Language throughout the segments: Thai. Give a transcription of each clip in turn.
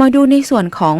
มาดูในส่วนของ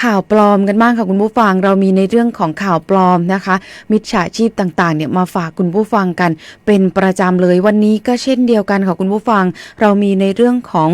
ข่าวปลอมกันบ้างค่ะคุณผู้ฟัง เรามีในเรื่องของข่าวปลอมนะคะ มิจฉาชีพต่างๆเนี่ยมาฝากคุณผู้ฟังกัน เป็นประจำเลยวันนี้ก็เช่นเดียวกันค่ะคุณผู้ฟัง เรามีในเรื่องของ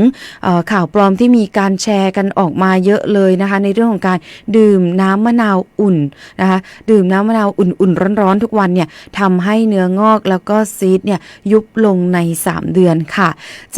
ออข่าวปลอมที่มีการแชร์กันออกมาเยอะเลยนะคะ ในเรื่องของการดื่มน้ำมะนาวอุ่นนะคะดื่มน้ำมะนาวอุ่นๆร้อนๆทุกวันเนี่ยทำให้เนื้องอกแล้วก็ซีดเนี่ยยุบลงใน 3 เดือนค่ะ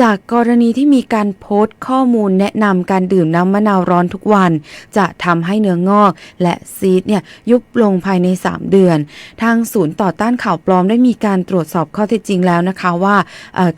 จากกรณีที่มีการโพสต์ข้อมูลแนะนำการดื่มน้ำมะนาวร้อนทุกวัน จะทำให้เนื้องอก และซีดเนี่ยยุบลงภายใน 3 เดือน ทางศูนย์ต่อต้านข่าวปลอมได้มีการตรวจสอบข้อเท็จจริงแล้วนะคะว่า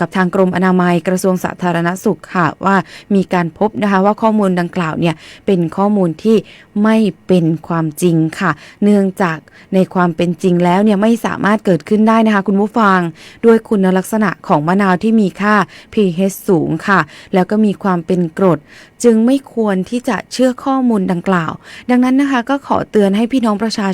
กับทางกรมอนามัยกระทรวงสาธารณสุขค่ะว่ามีการพบนะคะว่าข้อมูลดังกล่าวเนี่ยเป็นข้อมูลที่ไม่เป็นความจริงค่ะ เนื่องจากในความเป็นจริงแล้วเนี่ยไม่สามารถเกิดขึ้นได้นะคะ คุณผู้ฟังด้วยคุณลักษณะของมะนาวที่มีค่า pH สูงค่ะ แล้วก็มีความเป็นกรด จึงไม่ควรที่จะเชื่อข้อมูลดังกล่าว ดังนั้นนะคะก็ขอเตือนให้พี่น้องประชา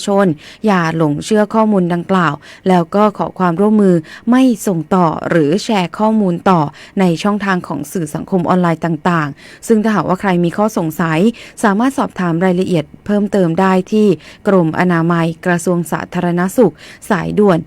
ชน อย่าหลงเชื่อข้อมูลดังกล่าว แล้วก็ขอความร่วมมือไม่ส่งต่อหรือแชร์ข้อมูลต่อในช่องทางของสื่อสังคมออนไลน์ต่างๆ ซึ่งถ้าหากว่าใครมีข้อสงสัย สามารถสอบถามรายละเอียดเพิ่มเติมได้ที่กรมอนามัยกระทรวงสาธารณสุข สายด่วน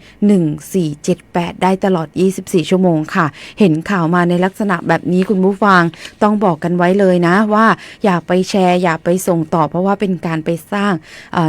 1478 ได้ตลอด 24 ชั่วโมงค่ะ เห็นข่าวมาในลักษณะแบบนี้คุณผู้ฟัง ต้องบอกกันไว้เลยนะว่า อย่าไปแชร์ อย่าไปส่งต่อ เพราะว่าเป็นการไปสร้าง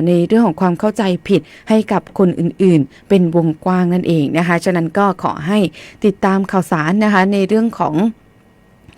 ในเรื่องของความเข้าใจผิดให้กับคนอื่นๆ เป็นวงกว้างนั่นเองนะคะฉะนั้นก็ขอให้ติดตามข่าวสารนะคะในเรื่องของ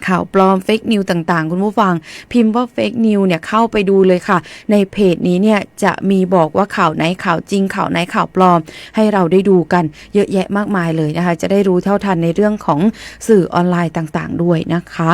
ข่าวปลอมเฟกนิวต่างๆ คุณผู้ฟัง พิมพ์ว่าเฟกนิวเนี่ยเข้าไปดูเลยค่ะ ในเพจนี้เนี่ยจะมีบอกว่าข่าวไหนข่าวจริงข่าวไหนข่าวปลอม ให้เราได้ดูกันเยอะแยะมากมายเลยนะคะ จะได้รู้เท่าทันในเรื่องของสื่อออนไลน์ต่างๆ ด้วยนะคะ